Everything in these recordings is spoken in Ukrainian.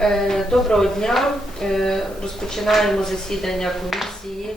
Е, Доброго дня. Е, Розпочинаємо засідання комісії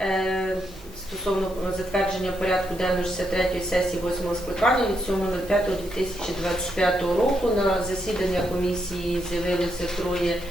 е, стосовно затвердження порядку денного 63-ї сесії 8 скликання від 7.05.2025 року. На засідання комісії з'явилося троє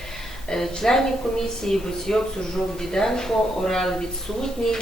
членів комісії, Буцьйок, Суржук, Діденко, Орел відсутній.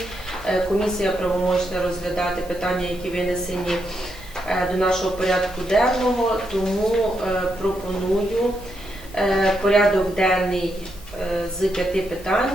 Комісія правомочна розглядати питання, які винесені до нашого порядку денного, тому пропоную порядок денний е, з п'яти питань.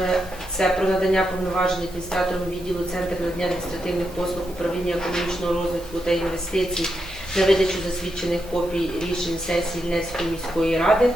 Е, Це про надання повноважень адміністратору відділу Центр надання адміністративних послуг управління економічного розвитку та інвестицій на видачу засвідчених копій рішень сесії Льнецької міської ради.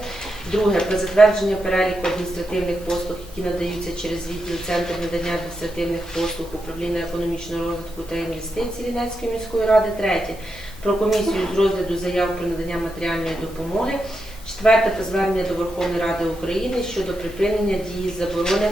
Друге про затвердження переліку адміністративних послуг, які надаються через відділ Центр надання адміністративних послуг управління економічного розвитку та інвестицій Льнецької міської ради. Третє про комісію з розгляду заяв про надання матеріальної допомоги. Четверте про звернення до Верховної Ради України щодо припинення дії заборони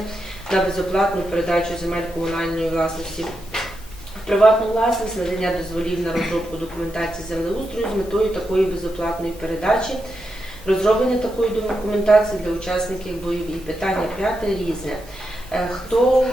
на безоплатну передачу земель комунальної власності в приватну власність, надання дозволів на розробку документації землеустрою з метою такої безоплатної передачі, розроблення такої документації для учасників бойових. Питання п'яте різне. Е, Хто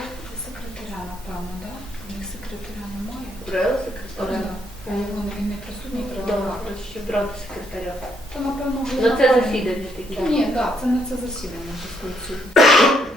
Секретаря, напевно, так? Ні, секретаря немає. Орел? Він не присутній при Добре, ще брати секретаря. То, напевно, Ну це засідання таке. Ні, так, це не це засідання.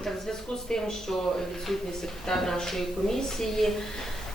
Так, в зв'язку з тим, що відсутній секретар нашої комісії,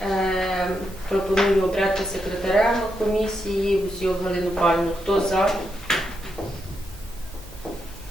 е, пропоную обрати секретарем комісії Гусійок Галину Пальну. Хто за?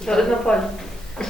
Одна пані.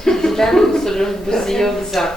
Жиденко, Сольов, за.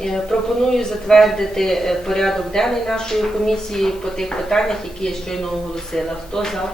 Е, Пропоную затвердити е, порядок денний нашої комісії по тих питаннях, які я щойно оголосила. Хто за?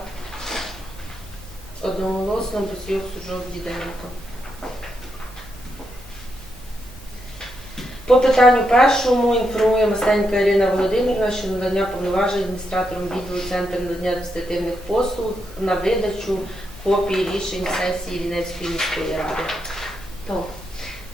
Одноголосно, Бусійок, Сужок, Діденко. По питанню першому інформує Масленька Ірина Володимирівна, що надання повноважень адміністратором відділу Центр надання адміністративних послуг на видачу копій рішень сесії Лінецької міської ради.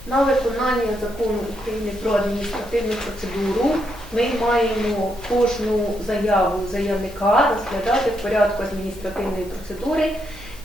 На виконання закону України про адміністративну процедуру ми маємо кожну заяву заявника розглядати в порядку адміністративної процедури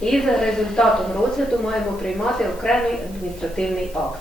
і за результатом розгляду маємо приймати окремий адміністративний акт.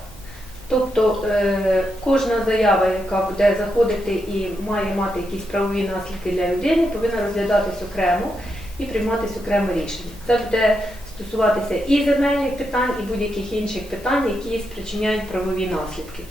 Тобто е, кожна заява, яка буде заходити і має мати якісь правові наслідки для людини, повинна розглядатись окремо і прийматись окреме рішення. Це буде стосуватися і земельних питань, і будь-яких інших питань, які спричиняють правові наслідки.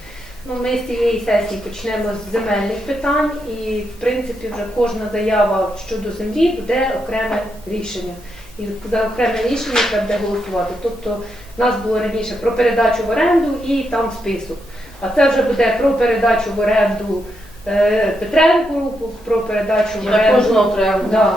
Ну, ми з цієї сесії почнемо з земельних питань, і в принципі вже кожна заява щодо землі буде окреме рішення. І за окреме рішення треба буде голосувати. Тобто у нас було раніше про передачу в оренду і там список. А це вже буде про передачу в оренду е, Петренку про передачу в оренду. кожну окремо. Да.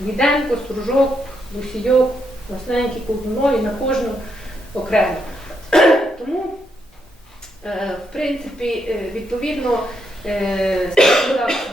Віденко, Стружок, Лусійок, Власненький, Кузнові на кожну окремо. Тому, е, в принципі, е, відповідно, е,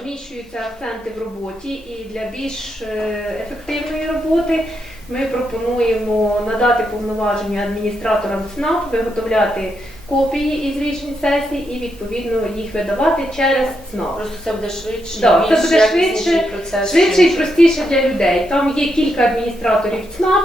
зміщуються акценти в роботі і для більш е, ефективної роботи ми пропонуємо надати повноваження адміністраторам ЦНАП виготовляти копії із рішень сесій і відповідно їх видавати через ЦНАП. Просто це буде швидше, Да, це буде швидше, процес. Швидше і простіше для людей. Там є кілька адміністраторів ЦНАП,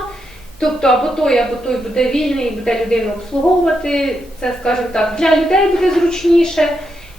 тобто або той, або той буде вільний, буде людину обслуговувати. Це, скажімо так, для людей буде зручніше.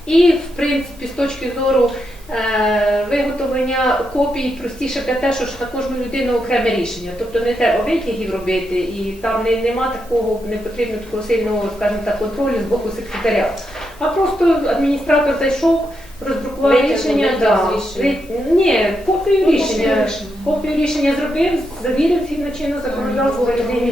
І, в принципі, з точки зору е, виготовлення копій простіше для те, що ж на кожну людину окреме рішення. Тобто не треба витягів робити, і там не, нема такого, не потрібно такого сильного, скажімо так, контролю з боку секретаря. А просто адміністратор зайшов, роздрукував Витяг, рішення, витяг да, рішення. ви- ні, копію Ну, рішення. рішення. Копію рішення зробив, завірив згідно чинного законодавства, людині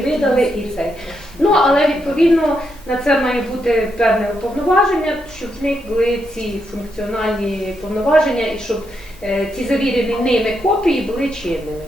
видали і все. Ну, але відповідно на це має бути певне повноваження, щоб в них були ці функціональні повноваження і щоб е, ці завірені ними копії були чинними.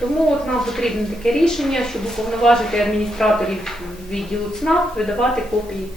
Тому от нам потрібне таке рішення, щоб уповноважити адміністраторів відділу ЦНАП видавати копії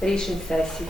рішень сесії.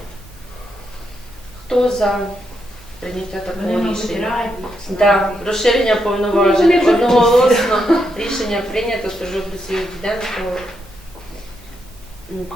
Хто за прийняття такого Вони рішення? вибирають. Да, розширення Ну, повноважень. Одноголосно рішення прийнято, Сужок Бусійок Діденко. М,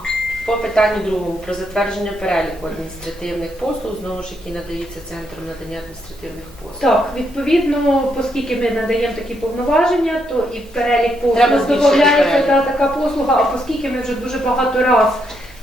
По питанню другому про затвердження переліку адміністративних послуг, знову ж які надаються центром надання адміністративних послуг. Так, відповідно, оскільки ми надаємо такі повноваження, то і в перелік Треба послуг збільшити додається перелік. та, така послуга, а оскільки ми вже дуже багато раз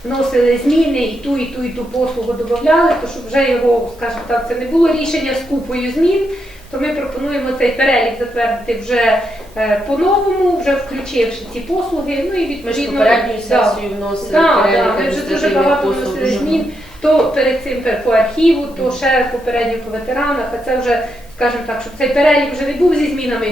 вносили зміни і ту, і ту, і ту послугу додавали, то щоб вже його, скажімо так, це не було рішення з купою змін, то ми пропонуємо цей перелік затвердити вже е, по-новому, вже включивши ці послуги. Ну і відповідно попередньою да. вносили Так, так, ми вже дуже багато вносили змін. То перед цим по архіву, то ще попередньо по ветеранах, а це вже, скажімо так, щоб цей перелік вже не був зі змінами і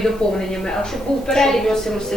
доповненнями, а щоб був перелік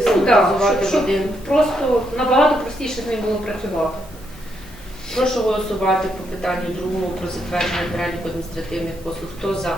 Щоб да, щоб, щоб просто набагато простіше з ним було працювати. Прошу голосувати по питанню другому про затвердження переліку адміністративних послуг. Хто за?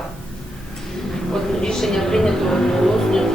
Одно рішення прийнято одноголосно.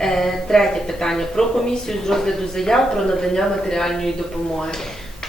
Е, Третє питання про комісію з розгляду заяв про надання матеріальної допомоги.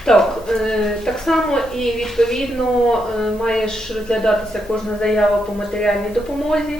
Так, е, так само і відповідно е, має розглядатися кожна заява по матеріальній допомозі.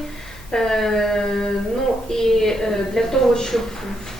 Е, Ну і для того, щоб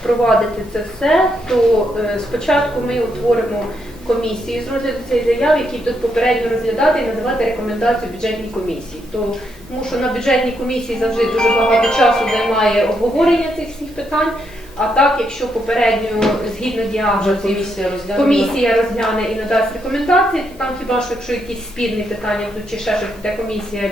впровадити це все, то е, спочатку ми утворимо комісію з розгляду цієї заяви, які тут попередньо розглядати і надавати рекомендацію бюджетній комісії. То, тому що на бюджетній комісії завжди дуже багато часу займає обговорення цих всіх питань. А так, якщо попередньо згідно діагнозів комісія. Комісія розгляне і надасть рекомендації, то там хіба що якщо якісь спірні питання будуть чи ще щось, буде комісія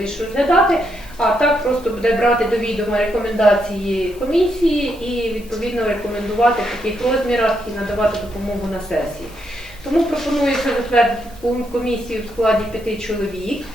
більш розглядати, а так просто буде брати до відома рекомендації комісії і відповідно рекомендувати в таких розмірах і надавати допомогу на сесії. Тому пропонується затвердити комісію в складі п'яти чоловік.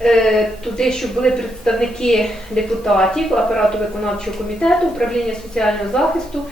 Е, Туди, щоб були представники депутатів, апарату виконавчого комітету, управління соціального захисту,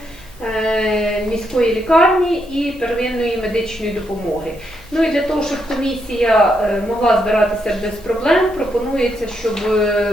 е, міської лікарні і первинної медичної допомоги. Ну і для того, щоб комісія е, могла збиратися без проблем, пропонується, щоб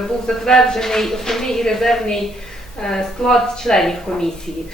був затверджений основний і резервний склад членів комісії.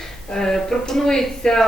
Пропонується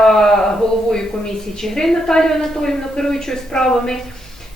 головою комісії Чигрин Наталію Анатоліївну, керуючою справами.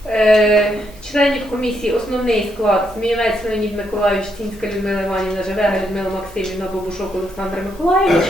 Е, Членів комісії основний склад Змієвець Леонід Миколаївич, Цінська Людмила Іванівна, Живега Людмила Максимівна, Бабушок Олександр Миколайович.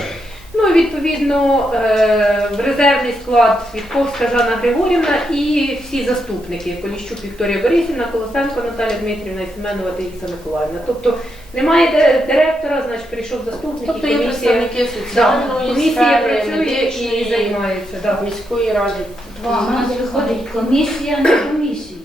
Ну відповідно е, в резервний склад Вітковська Жанна Григорівна і всі заступники Поліщук Вікторія Борисівна, Колосенко Наталія Дмитрівна і Семенова Таїса Миколаївна. Тобто немає директора, значить прийшов заступник Тобто і є комісія, представники да, соціальної комісія сфери, працює і медичної, займається. Да. міської ради. Два. У нас виходить комісія на комісію.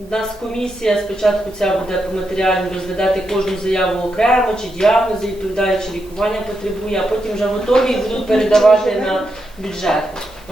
У нас комісія спочатку ця буде по матеріальному розглядати кожну заяву окремо, чи діагнози відповідає, чи лікування потребує, а потім вже готові і будуть передавати на бюджет.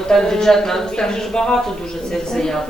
Отак бюджет на їх же ж багато дуже цих заяв,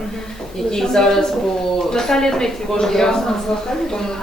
яких зараз по Наталія Дмитрівна.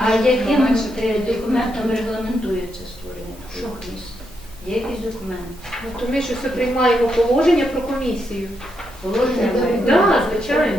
А яким документом регламентується створення такої комісії? Є якийсь документ? Ну, то ми ж все приймаємо положення про комісію. Положення Да, звичайно.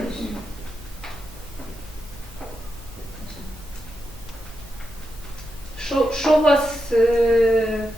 Що, що вас е,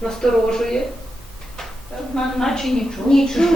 насторожує? Наче нічого. Нічого,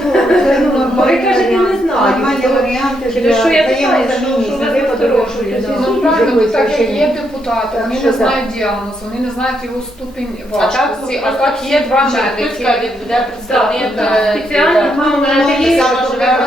Ну, ви кажете, не знаю. Нормальні варіанти через що я питаю, взаємозаміни, да. Ну правильно, дуже так як є депутати, вони не знають діагноз, вони не знають його ступінь а так важкості, а так є два медики. каже, буде представник. Да, е, спеціально так. мама Ну, є, живе,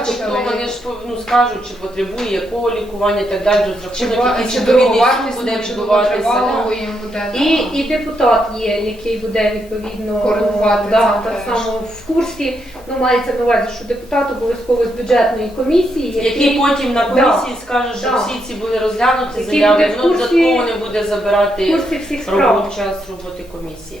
вони ж ну, скажуть, чи потребує якого лікування і так далі, Чи, розрахунок, ба- якийсь чи відповідний суд дороговартість, буде чи відбуватися. довготривалого їм буде. І, і депутат є, який буде відповідно Коригувати да, це так теж. само в курсі. Ну, мається на увазі, що депутат обов'язково з бюджетної комісії, Який потім на комісії Да. скаже, що Да. всі ці були розглянуті Який заяви, буде в воно курсі- додатково не буде в забирати курсі всіх справ. робочий час роботи комісії.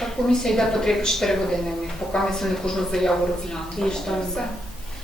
Так комісія йде по 3-4 години поки ми це не кожну заяву розглянуть. Ті ж там. Все.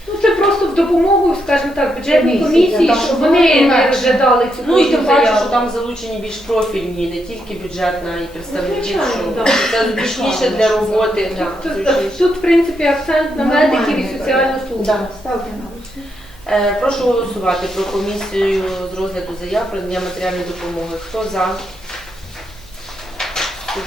Ну це просто в допомогу, скажімо так, бюджетній Комісії, комісії, так, щоб щоб вони не легше. розглядали цю Ну і тим паче, що там залучені більш профільні, не тільки бюджетна і представники, звичайно, що да. це зручніше для роботи. да, Тут, зручніше. тут, в принципі, акцент на медиків і соціальну службу. Да, ставте на голосування. Е, Прошу голосувати про комісію з розгляду заяв про надання матеріальної допомоги. Хто за?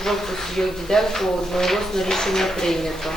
Жовту Діденко, одноголосно рішення прийнято.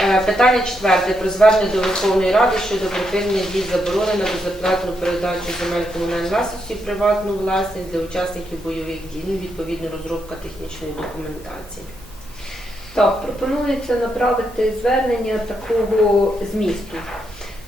Е, Питання четверте. Про звернення до Верховної Ради щодо припинення дій заборони на безоплатну передачу земель комунальної власності приватну власність для учасників бойових дій, ну, відповідно розробка технічної документації. Так, пропонується направити звернення такого змісту.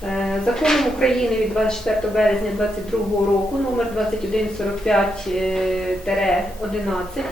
Е, Законом України від 24 березня 2022 року номер 2145-11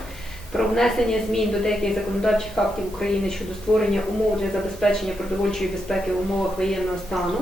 про внесення змін до деяких законодавчих актів України щодо створення умов для забезпечення продовольчої безпеки в умовах воєнного стану,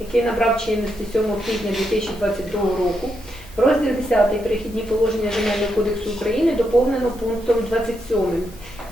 який набрав чинності 7 квітня 2022 року. Розділ 10 перехідні положення Земельного кодексу України доповнено пунктом 27,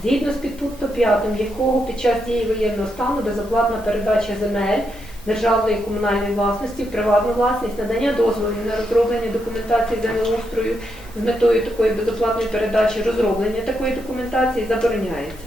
згідно з підпунктом 5, якого під час дії воєнного стану безоплатна передача земель державної і комунальної власності приватну власність, надання дозволів на розроблення документації землеустрою з метою такої безоплатної передачі, розроблення такої документації забороняється.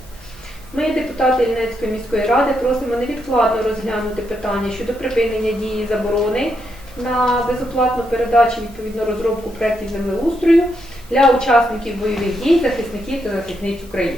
Ми, депутати Ільнецької міської ради, просимо невідкладно розглянути питання щодо припинення дії заборони на безоплатну передачу відповідно розробку проєктів землеустрою для учасників бойових дій, захисників та захисниць України.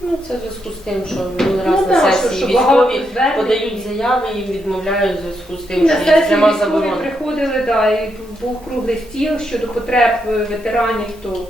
Ну, це в зв'язку з тим, що минулий раз Ну, на так, що- сесії що багато військові звернень. подають заяви, їм відмовляють в зв'язку з тим, На що є сесії пряма військові заборона. приходили, да, і був круглий стіл щодо потреб е, ветеранів. То...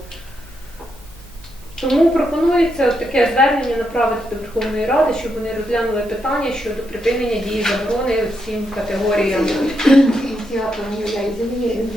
Тому пропонується таке звернення направити до Верховної Ради, щоб вони розглянули питання щодо припинення дії заборони всім категоріям. Ініціатором являється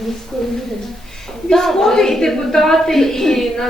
міської ради. Військові і депутати, і на,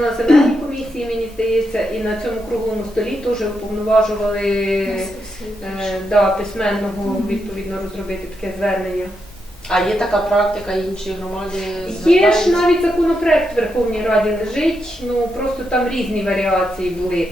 на земельній комісії, мені здається, і на цьому круглому столі теж уповноважували е, да, письменного відповідно розробити таке звернення. А є така практика, інші громади Є ж навіть законопроект в Верховній Раді лежить, ну просто там різні варіації були.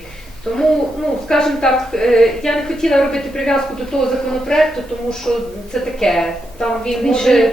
Тому, ну скажімо так, е, я не хотіла робити прив'язку до того законопроекту, тому що це таке. Там він може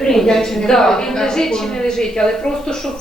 не да, він лежить чи не лежить, але просто щоб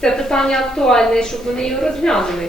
це питання актуальне, щоб вони його розглянули.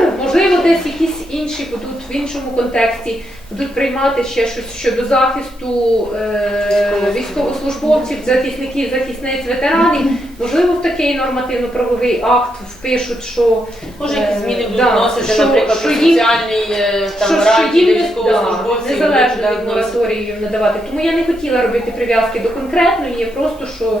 Можливо, десь якісь інші будуть в іншому контексті, будуть приймати ще щось щодо захисту е, військовослужбовців, захисників, захисниць, ветеранів. Можливо, в такий нормативно-правовий акт впишуть, що Може, якісь зміни будуть Да, вносити, що- наприклад, що про їм- соціальний е, там що, що їм не- військовослужбовців. да, незалежно від мораторію надавати. Тому я не хотіла робити прив'язки до конкретної, просто що,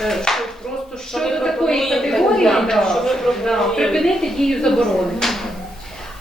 е, що просто Що щодо такої категорії, да, да, що ви да, пропонуєте? припинити дію заборони.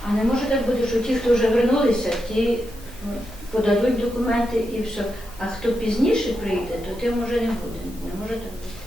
А не може так бути, що ті, хто вже вернулися, ті ну, подадуть документи і все. А хто пізніше прийде, то тим може не буде. Не може так бути.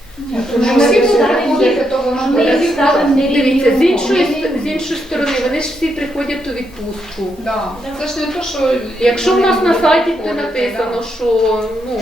Дивіться, з іншої, з іншої сторони, вони ж всі приходять у відпустку. Да. Це ж не то, що Якщо в нас на сайті це написано, да. що ну,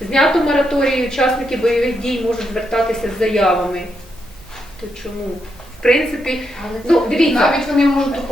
знято мораторій, учасники бойових дій можуть звертатися з заявами, то чому? В принципі, Але ну дивіться, навіть вони можуть довіреність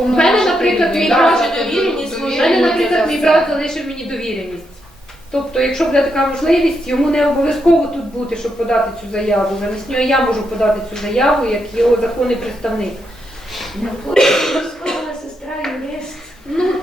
У мене, наприклад, мій брат залишив мені довіреність. Тобто, якщо буде така можливість, йому не обов'язково тут бути, щоб подати цю заяву. Замість нього я можу подати цю заяву як його законний представник. Військова сестра, юрист. Ну,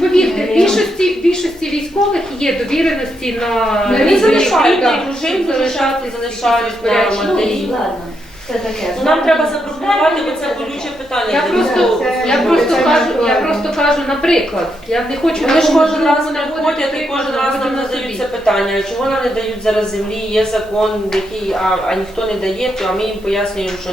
повірте, в більшості, в більшості військових є довіреності на Вони різні залишають, так, часто залишати залишають на розпорядження. Матері. Ну, ладно, це таке. Ну, Нам треба запропонувати, бо це болюче питання. Я для просто, військових. я просто кажу, я просто кажу, наприклад, я не хочу Вони ж кожен раз кожному приходять і кожен раз нам задають це питання, чого нам не дають зараз землі, є закон, який, а, а ніхто не дає, то а ми їм пояснюємо, що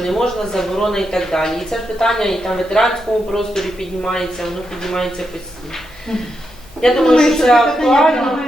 не можна, заборона і так далі. І це ж питання і там в ветеранському просторі піднімається, воно піднімається постійно. Я думаю, що це актуально.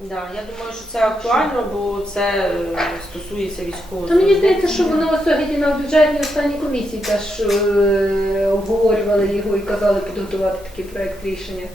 Да, я думаю, що це актуально, бо це е, стосується військового. То мені здається, що воно сьогодні на бюджетній останній комісії теж е, обговорювали його і казали підготувати такий проект рішення.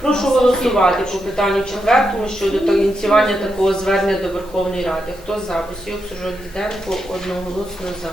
Прошу голосувати по питанню четвертому щодо та- ініціювання такого звернення до Верховної Ради. Хто за? Босюк, Сужок, Діденко, одноголосно за.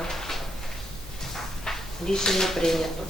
Рішення прийнято.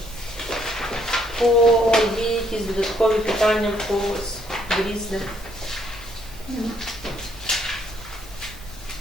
По є якісь додаткові питання в когось різних?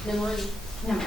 Немає. Немає.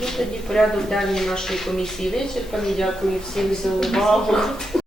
Ну тоді порядок денний нашої комісії вичерпаний. Дякую всім за увагу.